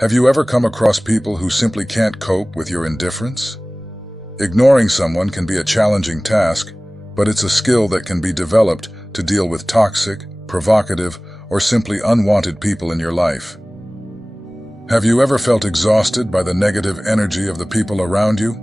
Have you ever come across people who simply can't cope with your indifference? Ignoring someone can be a challenging task, but it's a skill that can be developed to deal with toxic, provocative, or simply unwanted people in your life. Have you ever felt exhausted by the negative energy of the people around you?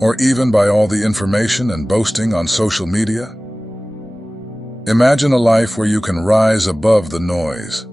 Or even by all the information and boasting on social media? Imagine a life where you can rise above the noise,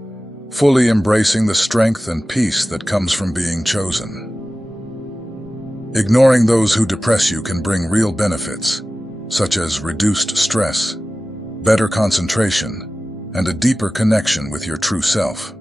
fully embracing the strength and peace that comes from being chosen. Ignoring those who depress you can bring real benefits, such as reduced stress, better concentration, and a deeper connection with your true self.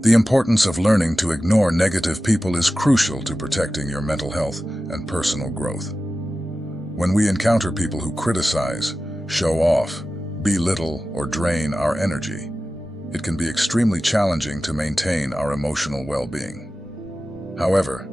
The importance of learning to ignore negative people is crucial to protecting your mental health and personal growth. When we encounter people who criticize, show off, belittle, or drain our energy, it can be extremely challenging to maintain our emotional well-being. However,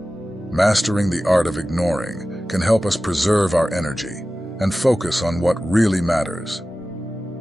mastering the art of ignoring can help us preserve our energy and focus on what really matters.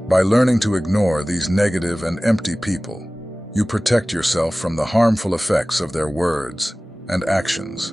By learning to ignore these negative and empty people, you protect yourself from the harmful effects of their words and actions.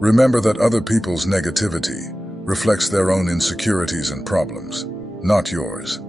Remember that other people's negativity reflects their own insecurities and problems, not yours.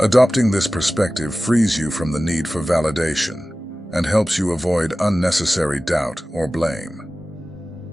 Adopting this perspective frees you from the need for validation and helps you avoid unnecessary doubt or blame.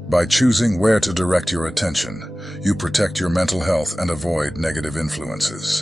By choosing where to direct your attention, you protect your mental health and avoid negative influences.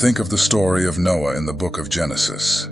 Think of the story of Noah in the book of Genesis.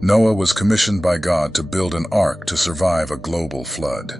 Noah was commissioned by God to build an ark to survive a global flood,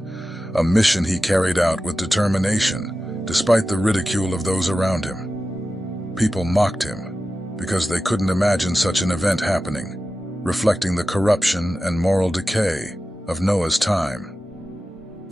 a mission he carried out with determination, despite the ridicule of those around him. People mocked him, because they couldn't imagine such an event happening, reflecting the corruption and moral decay of Noah's time.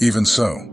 Even so,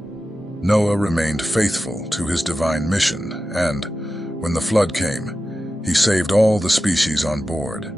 Noah remained faithful to his divine mission and, when the flood came, he saved all the species on board.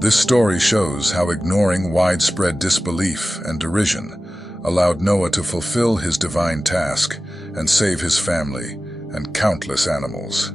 This story shows how ignoring widespread disbelief and derision allowed Noah to fulfill his divine task and save his family and countless animals.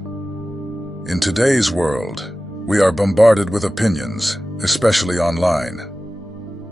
In today's world, we are bombarded with opinions, especially online.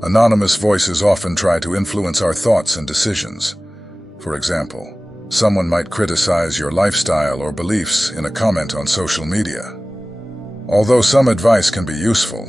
Anonymous voices often try to influence our thoughts and decisions. For example, someone might criticize your lifestyle or beliefs in a comment on social media. Although some advice can be useful,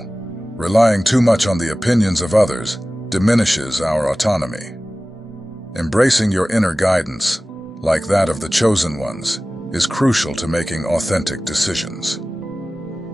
relying too much on the opinions of others diminishes our autonomy. Embracing your inner guidance, like that of the chosen ones, is crucial to making authentic decisions.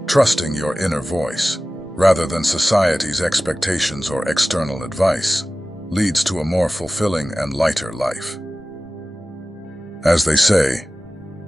Trusting your inner voice, rather than society's expectations or external advice, leads to a more fulfilling and lighter life. As they say,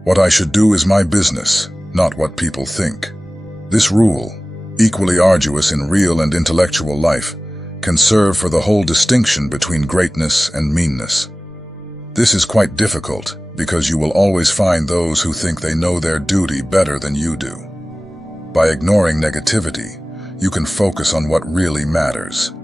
what I should do is my business, not what people think. This rule, equally arduous in real and intellectual life, can serve for the whole distinction between greatness and meanness. This is quite difficult because you will always find those who think they know their duty better than you do. By ignoring negativity, you can focus on what really matters.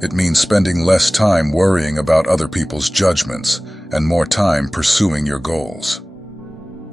It means spending less time worrying about other people's judgments and more time pursuing your goals.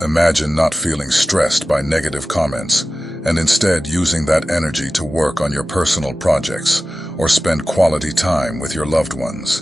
Imagine not feeling stressed by negative comments and instead using that energy to work on your personal projects or spend quality time with your loved ones.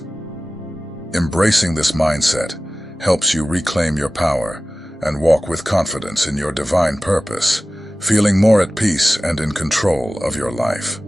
Embracing this mindset helps you reclaim your power and walk with confidence in your divine purpose, feeling more at peace and in control of your life.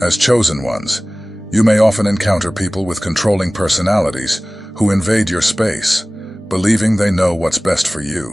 As chosen ones, you may often encounter people with controlling personalities who invade your space, believing they know what's best for you.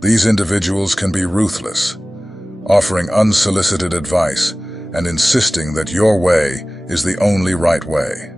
These individuals can be ruthless, offering unsolicited advice and insisting that your way is the only right way.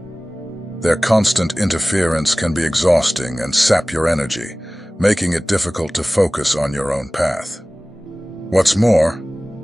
Their constant interference can be exhausting and sap your energy, making it difficult to focus on your own path. What's more,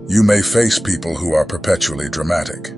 you may face people who are perpetually dramatic,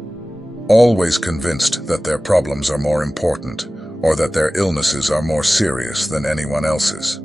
always convinced that their problems are more important or that their illnesses are more serious than anyone else's.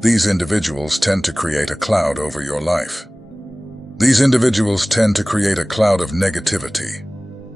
These individuals tend to create a cloud over your life. These individuals tend to create a cloud of negativity,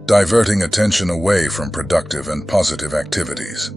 diverting attention away from productive and positive activities.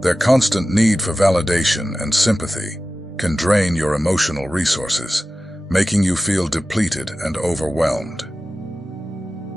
Their constant need for validation and sympathy can drain your emotional resources, making you feel depleted and overwhelmed.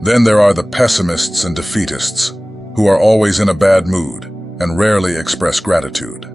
Then there are the pessimists and defeatists, who are always in a bad mood and rarely express gratitude.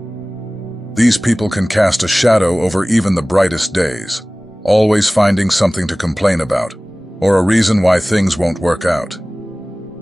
These people can cast a shadow over even the brightest days, always finding something to complain about, or a reason why things won't work out.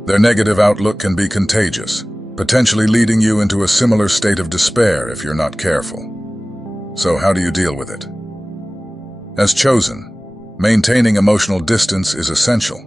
Their negative outlook can be contagious, potentially leading you into a similar state of despair if you're not careful. So how do you deal with it? As chosen, maintaining emotional distance is essential.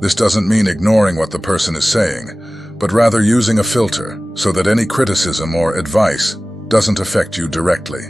This doesn't mean ignoring what the person is saying, but rather using a filter so that any criticism or advice doesn't affect you directly.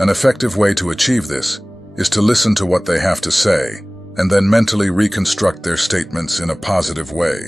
An effective way to achieve this is to listen to what they have to say and then mentally reconstruct their statements in a positive way.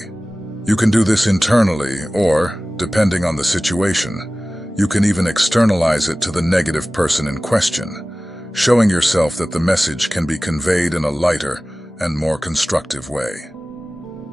You can do this internally or, depending on the situation, you can even externalize it to the negative person in question, showing yourself that the message can be conveyed in a lighter and more constructive way.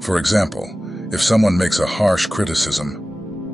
For example, if someone makes a harsh criticism,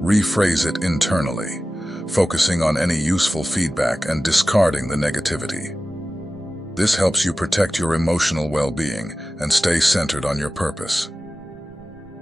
rephrase it internally, focusing on any useful feedback and discarding the negativity. This helps you protect your emotional well-being and stay centered on your purpose.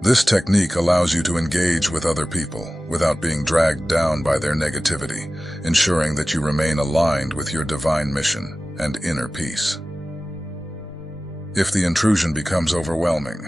This technique allows you to engage with other people without being dragged down by their negativity, ensuring that you remain aligned with your divine mission and inner peace if the intrusion becomes overwhelming.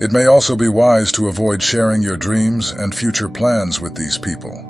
It may also be wise to avoid sharing your dreams and future plans with these people.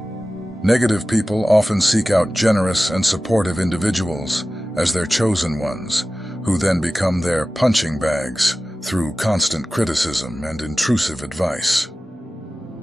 Negative people often seek out generous and supportive individuals as their chosen ones, who then become their punching bags through constant criticism and intrusive advice.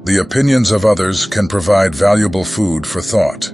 The opinions of others can provide valuable food for thought.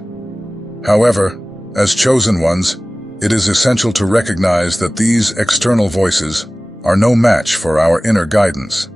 However, as chosen ones, it is essential to recognize that these external voices are no match for our inner guidance.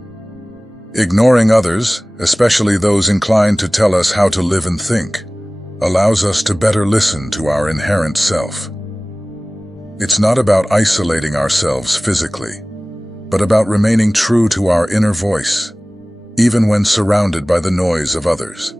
Ignoring others, especially those inclined to tell us how to live and think, allows us to better listen to our inherent self. It's not about isolating ourselves physically, but about remaining true to our inner voice, even when surrounded by the noise of others.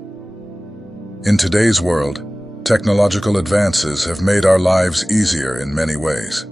In today's world, Technological advances have made our lives easier in many ways.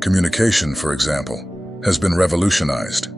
Communication, for example, has been revolutionized.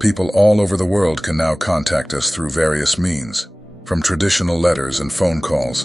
People all over the world can now contact us through various means, from traditional letters and phone calls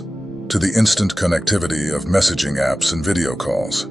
to the instant connectivity of messaging apps and video calls.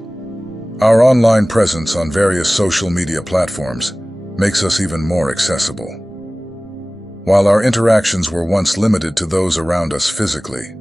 Our online presence on various social media platforms makes us even more accessible. While our interactions were once limited to those around us physically,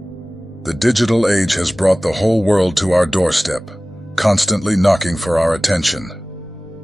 the digital age has brought the whole world to our doorstep, constantly knocking for our attention.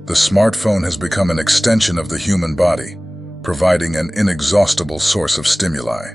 The smartphone has become an extension of the human body, providing an inexhaustible source of stimuli.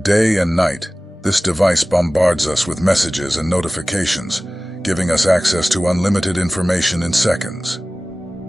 Day and night, this device bombards us with messages and notifications, giving us access to unlimited information in seconds.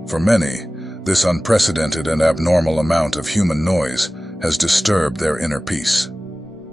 For many, this unprecedented and abnormal amount of human noise has disturbed their inner peace.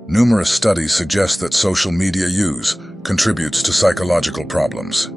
Numerous studies suggest that social media use contributes to psychological problems.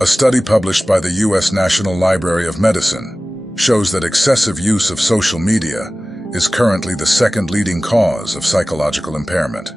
A study published by the U.S. National Library of Medicine shows that excessive use of social media is currently the second leading cause of psychological impairment.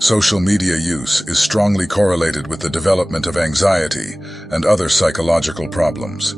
Social media use is strongly correlated with the development of anxiety and other psychological problems,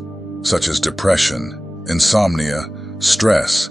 such as depression, insomnia, stress,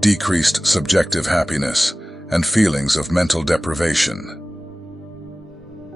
decreased subjective happiness, and feelings of mental deprivation.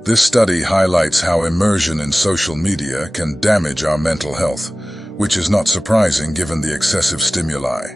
This study highlights how immersion in social media can damage our mental health, which is not surprising given the excessive stimuli,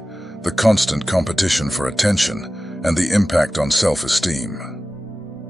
the constant competition for attention, and the impact on self-esteem.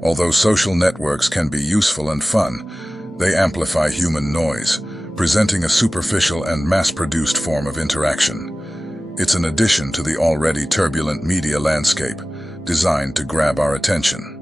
Although social networks can be useful and fun, they amplify human noise, presenting a superficial and mass-produced form of interaction. It's an addition to the already turbulent media landscape, designed to grab our attention.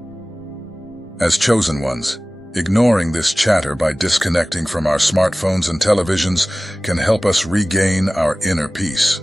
As chosen ones, ignoring this chatter by disconnecting from our smartphones and televisions can help us regain our inner peace.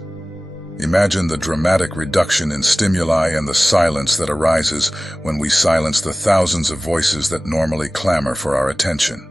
Imagine the dramatic reduction in stimuli and the silence that arises when we silence the thousands of voices that normally clamor for our attention.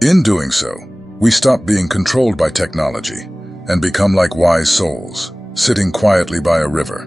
In doing so, we stop being controlled by technology and become like wise souls, sitting quietly by a river,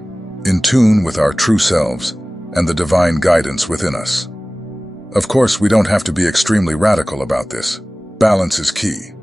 in tune with our true selves and the divine guidance within us. Of course, we don't have to be extremely radical about this. Balance is key.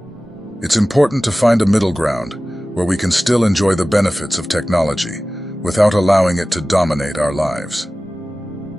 It's important to find a middle ground, where we can still enjoy the benefits of technology without allowing it to dominate our lives.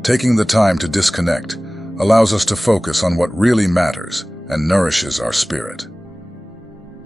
Taking the time to disconnect allows us to focus on what really matters and nourishes our spirit.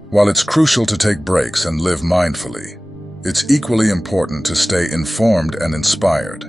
While it's crucial to take breaks and live mindfully, it's equally important to stay informed and inspired.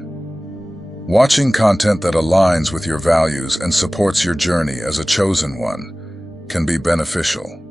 Watching content that aligns with your values and supports your journey as a chosen one can be beneficial.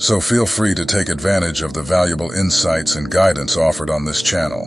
So feel free to take advantage of the valuable insights and guidance offered on this channel.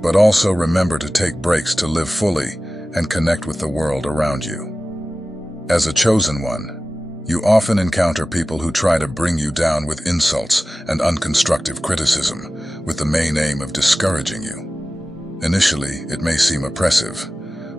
But also remember to take breaks to live fully and connect with the world around you. As a chosen one, you often encounter people who try to bring you down with insults and unconstructive criticism with the main aim of discouraging you. Initially, it may seem oppressive,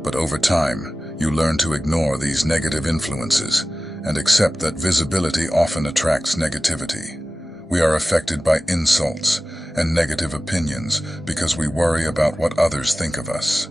but over time, you learn to ignore these negative influences and accept that visibility often attracts negativity. We are affected by insults and negative opinions because we worry about what others think of us.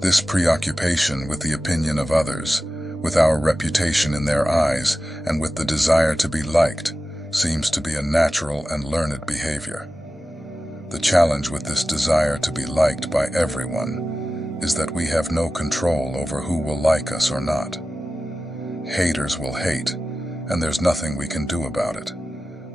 This preoccupation with the opinion of others, with our reputation in their eyes, and with the desire to be liked, seems to be a natural and learned behavior. The challenge with this desire to be liked by everyone is that we have no control over who will like us or not. Haters will hate, and there's nothing we can do about it.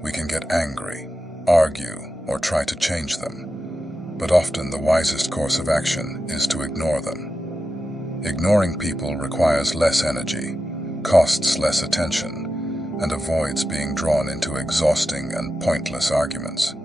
We can get angry, argue, or try to change them. But often the wisest course of action is to ignore them. Ignoring people requires less energy, costs less attention, and avoids being drawn into exhausting and pointless arguments.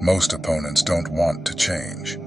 Most opponents don't want to change.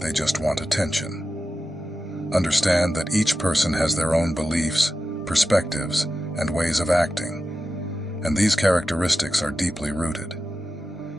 They just want attention. Understand that each person has their own beliefs, perspectives, and ways of acting, and these characteristics are deeply rooted.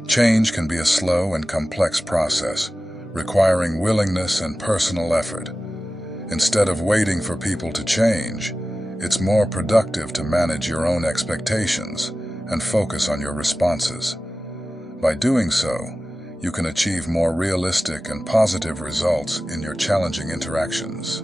Change can be a slow and complex process, requiring willingness and personal effort. Instead of waiting for people to change, it's more productive to manage your own expectations and focus on your responses. By doing so, you can achieve more realistic and positive results in your challenging interactions.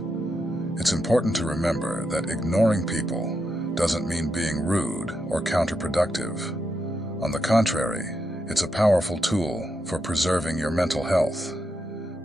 It's important to remember that ignoring people doesn't mean being rude or counterproductive. On the contrary, it's a powerful tool for preserving your mental health.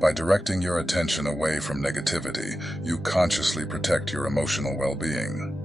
By directing your attention away from negativity, you consciously protect your emotional well-being.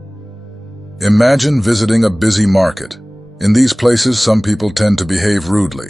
Imagine visiting a busy market in these places, some people tend to behave rudely,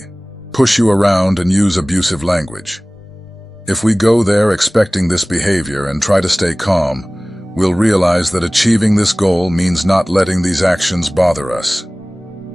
push you around and use abusive language. If we go there expecting this behavior and try to stay calm, we'll realize that achieving this goal means not letting these actions bother us.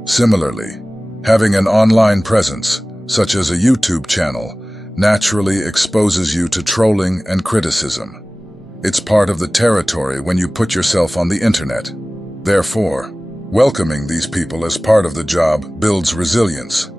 Similarly, having an online presence, such as a YouTube channel, naturally exposes you to trolling and criticism. It's part of the territory when you put yourself on the internet. Therefore, Welcoming these people as part of the job builds resilience.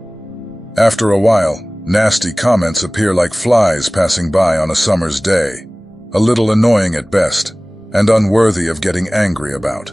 After a while, nasty comments appear like flies passing by on a summer's day, a little annoying at best, and unworthy of getting angry about.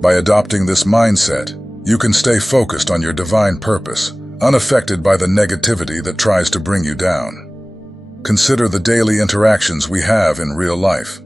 By adopting this mindset, you can stay focused on your divine purpose, unaffected by the negativity that tries to bring you down. Consider the daily interactions we have in real life.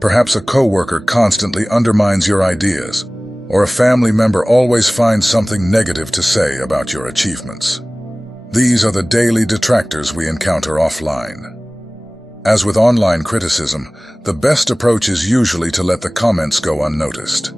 Perhaps a coworker constantly undermines your ideas, or a family member always finds something negative to say about your achievements. These are the daily detractors we encounter offline. As with online criticism, the best approach is usually to let the comments go unnoticed.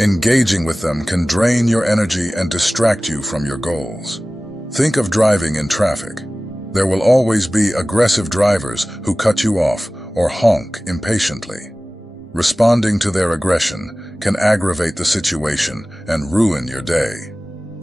Engaging with them can drain your energy and distract you from your goals. Think of driving in traffic. There will always be aggressive drivers who cut you off or honk impatiently. Responding to their aggression can aggravate the situation and ruin your day.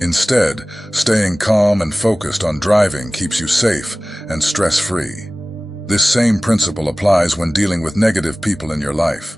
Instead, staying calm and focused on driving keeps you safe and stress-free. This same principle applies when dealing with negative people in your life.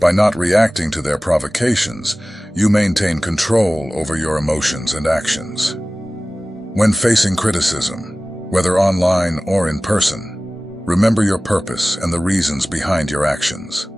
By not reacting to their provocations, you maintain control over your emotions and actions. When facing criticism, whether online or in person, remember your purpose and the reasons behind your actions.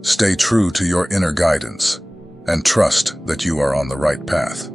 Stay true to your inner guidance and trust that you are on the right path.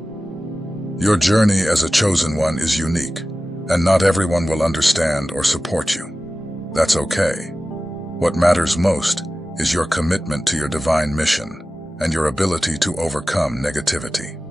Your journey as a chosen one is unique, and not everyone will understand or support you. That's okay. What matters most is your commitment to your divine mission and your ability to overcome negativity.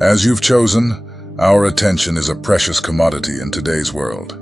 As you've chosen, our attention is a precious commodity in today's world.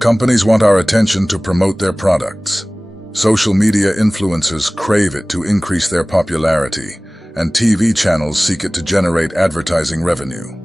Companies want our attention to promote their products. Social media influencers crave it to increase their popularity, and TV channels seek it to generate advertising revenue.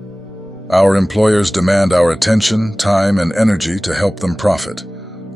Our employers demand our attention, time, and energy to help them profit,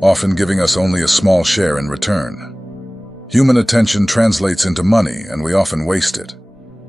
often giving us only a small share in return. Human attention translates into money, and we often waste it.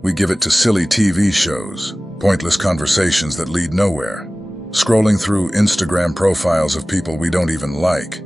We give it to silly TV shows, pointless conversations that lead nowhere, scrolling through Instagram profiles of people we don't even like,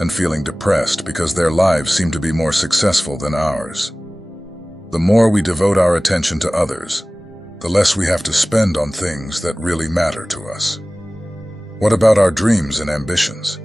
and feeling depressed because their lives seem to be more successful than ours. The more we devote our attention to others, the less we have to spend on things that really matter to us. What about our dreams and ambitions?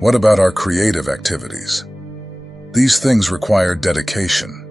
What about our creative activities? These things require dedication.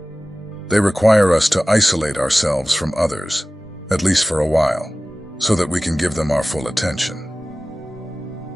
They require us to isolate ourselves from others, at least for a while, so that we can give them our full attention.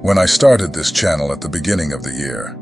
When I started this channel at the beginning of the year,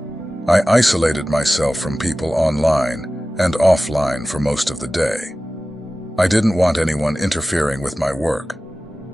I isolated myself from people online and offline for most of the day. I didn't want anyone interfering with my work,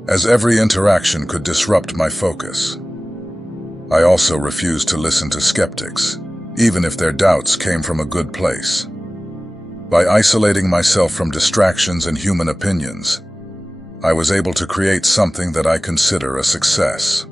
as every interaction could disrupt my focus. I also refused to listen to skeptics even if their doubts came from a good place. By isolating myself from distractions and human opinions, I was able to create something that I consider a success.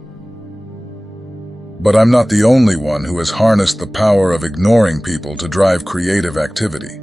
But I'm not the only one who has harnessed the power of ignoring people to drive creative activity.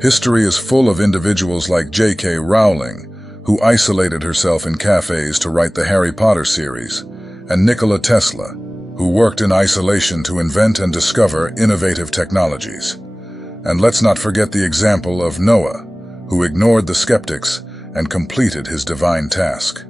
History is full of individuals like J.K. Rowling, who isolated herself in cafes to write the Harry Potter series, and Nikola Tesla, who worked in isolation to invent and discover innovative technologies. And let's not forget the example of Noah, who ignored the skeptics and completed his divine task.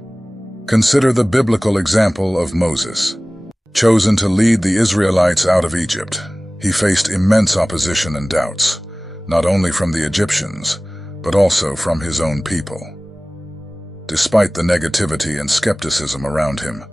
Consider the biblical example of Moses. Chosen to lead the Israelites out of Egypt, he faced immense opposition and doubts, not only from the Egyptians, but also from his own people. Despite the negativity and skepticism around him,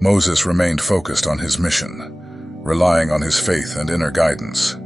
Moses remained focused on his mission, relying on his faith and inner guidance.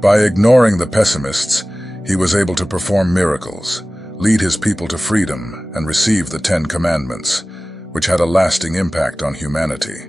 By ignoring the pessimists, he was able to perform miracles, lead his people to freedom, and receive the Ten Commandments, which had a lasting impact on humanity.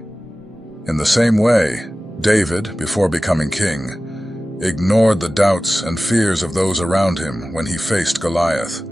In the same way, David, before becoming king, ignored the doubts and fears of those around him when he faced Goliath.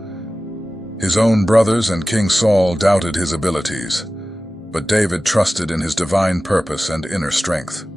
His own brothers and King Saul doubted his abilities, but David trusted in his divine purpose and inner strength.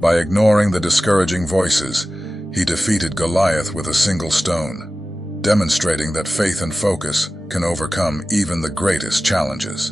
By ignoring the discouraging voices, he defeated Goliath with a single stone, demonstrating that faith and focus can overcome even the greatest challenges.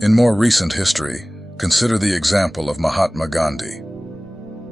In more recent history, consider the example of Mahatma Gandhi.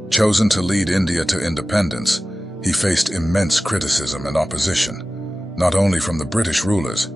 Chosen to lead India to independence, he faced immense criticism and opposition, not only from the British rulers,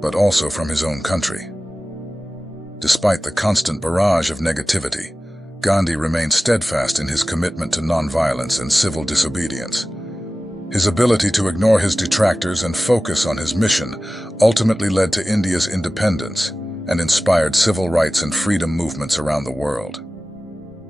but also from his own country. Despite the constant barrage of negativity, Gandhi remained steadfast in his commitment to nonviolence and civil disobedience. His ability to ignore his detractors and focus on his mission ultimately led to India's independence and inspired civil rights and freedom movements around the world.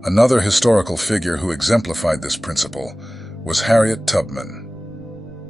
Another historical figure who exemplified this principle was Harriet Tubman.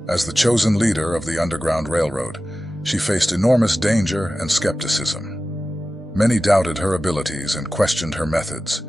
As the chosen leader of the Underground Railroad, she faced enormous danger and skepticism. Many doubted her abilities and questioned her methods,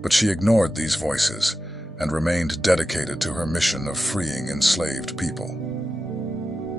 but she ignored these voices and remained dedicated to her mission of freeing enslaved people.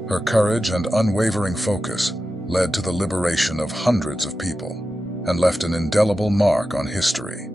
Her courage and unwavering focus led to the liberation of hundreds of people and left an indelible mark on history.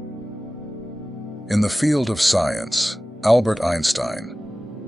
In the field of science, Albert Einstein,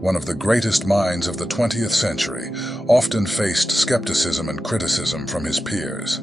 one of the greatest minds of the 20th century, often faced skepticism and criticism from his peers.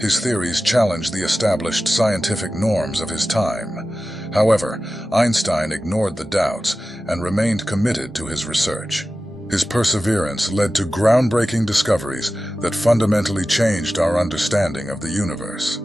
His theories challenged the established scientific norms of his time. However, Einstein ignored the doubts and remained committed to his research. His perseverance led to groundbreaking discoveries that fundamentally changed our understanding of the universe.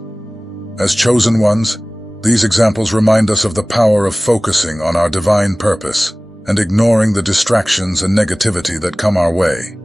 As chosen ones, these examples remind us of the power of focusing on our divine purpose and ignoring the distractions and negativity that come our way.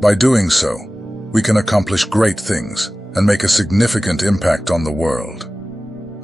By doing so, we can accomplish great things and make a significant impact on the world.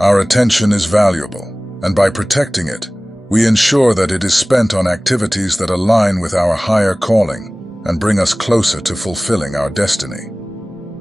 Our attention is valuable, and by protecting it, we ensure that it is spent on activities that align with our higher calling and bring us closer to fulfilling our destiny.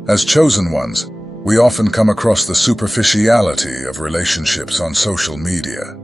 As chosen ones, we often come across the superficiality of relationships on social media.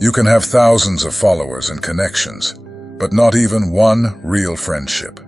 You can have thousands of followers and connections, but not even one real friendship.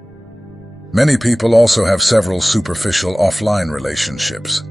Many people also have several superficial offline relationships,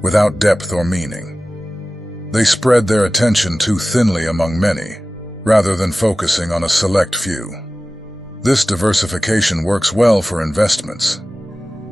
without depth or meaning. They spread their attention too thinly among many, rather than focusing on a select few. This diversification works well for investments,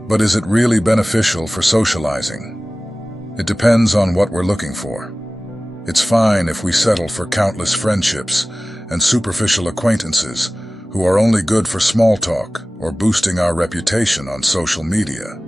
but is it really beneficial for socializing? It depends on what we're looking for. It's fine if we settle for countless friendships and superficial acquaintances who are only good for small talk or boosting our reputation on social media.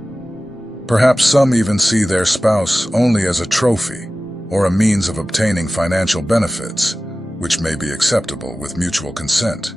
Perhaps some even see their spouse only as a trophy or a means of obtaining financial benefits, which may be acceptable with mutual consent.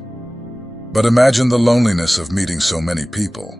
But imagine the loneliness of meeting so many people,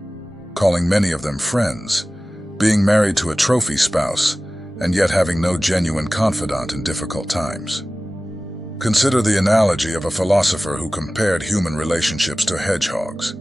calling many of them friends, being married to a trophy spouse, and yet having no genuine confidant in difficult times. Consider the analogy of a philosopher who compared human relationships to hedgehogs.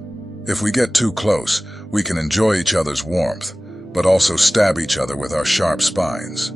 If we get too close, we can enjoy each other's warmth, but also stab each other with our sharp spines.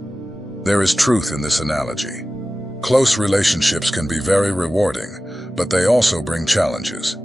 There is truth in this analogy. Close relationships can be very rewarding, but they also bring challenges.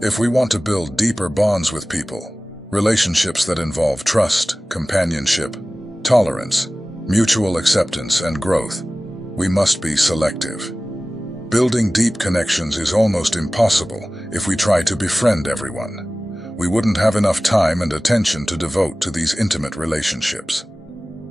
If we want to build deeper bonds with people, relationships that involve trust, companionship, tolerance, mutual acceptance, and growth, we must be selective. Building deep connections is almost impossible if we try to befriend everyone. We wouldn't have enough time and attention to devote to these intimate relationships.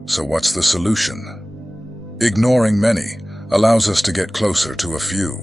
So what's the solution? Ignoring many allows us to get closer to a few.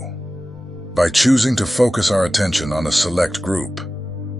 By choosing to focus our attention on a select group,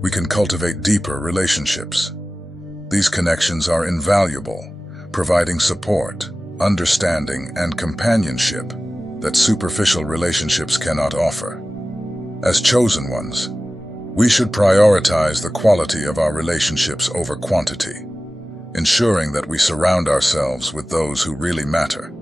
we can cultivate deeper relationships. These connections are invaluable, providing support, understanding, and companionship that superficial relationships cannot offer. As chosen ones, we should prioritize the quality of our relationships over quantity, ensuring that we surround ourselves with those who really matter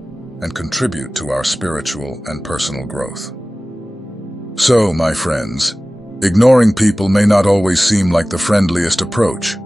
and contribute to our spiritual and personal growth. So, my friends, ignoring people may not always seem like the friendliest approach,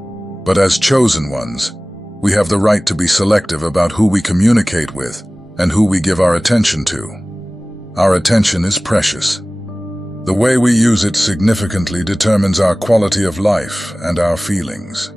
but as chosen ones, we have the right to be selective about who we communicate with and who we give our attention to. Our attention is precious. The way we use it significantly determines our quality of life and our feelings.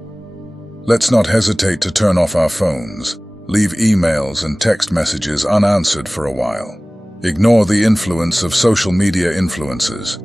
Let's not hesitate to turn off our phones, leave emails and text messages unanswered for a while, ignore the influence of social media influences,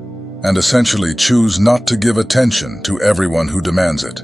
and essentially choose not to give attention to everyone who demands it.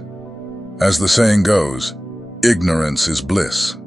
As the saying goes, ignorance is bliss.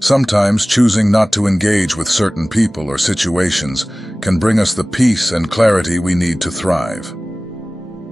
Sometimes choosing not to engage with certain people or situations can bring us the peace and clarity we need to thrive.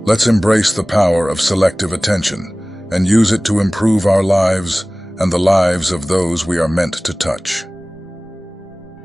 Let's embrace the power of selective attention and use it to improve our lives and the lives of those we are meant to touch.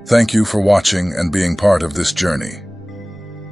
Thank you for watching and being part of this journey.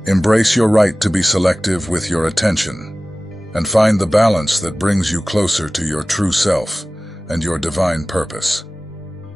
Embrace your right to be selective with your attention and find the balance that brings you closer to your true self and your divine purpose.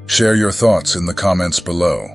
Share your thoughts in the comments below.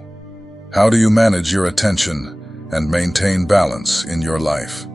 How do you manage your attention and maintain balance in your life?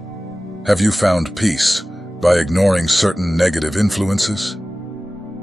Have you found peace by ignoring certain negative influences?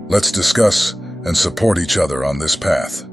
Let's discuss and support each other on this path.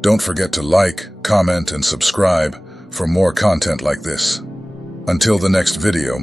Don't forget to like, comment, and subscribe for more content like this. Until the next video, my